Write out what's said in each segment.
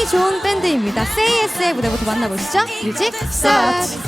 힘이 좋은 밴드입니다. 세이에스의 무대부터 만나보시죠. 뮤직 스타트.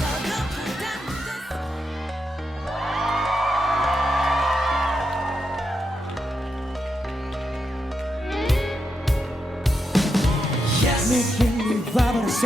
느낌이 와버렸어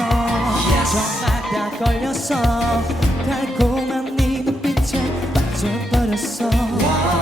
정말 다 걸렸어 달콤한 네 눈빛에 빠져버렸어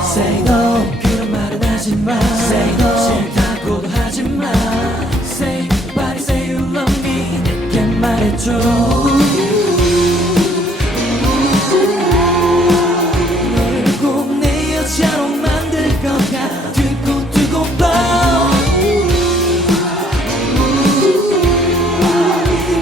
Say no 그런 말은 하지마 Say no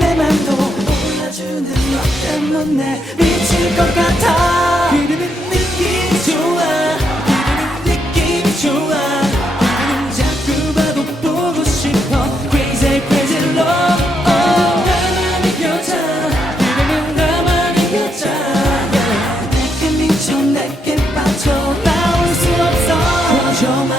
내 맘도 몰라주는 너 때문에 미칠 것 같아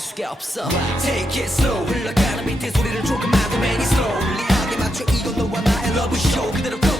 수가 없어. Take it slow. 흘러가는 밑에 소리를 조금만 더 많이 slowly 하게 맞춰. 이건 너와 나의 러브 쇼 그대로 거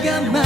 달려가 말을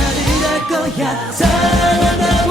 할 거야. 사랑한다고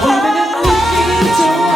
그대는 느낌이 좋아.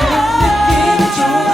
그대는 느낌이 좋아.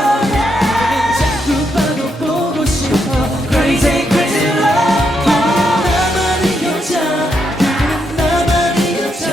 자꾸 봐도 보고 싶어. Crazy 나만의 여자. 그대는 나만의 여자.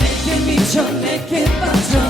내게 미쳐 내게 빠져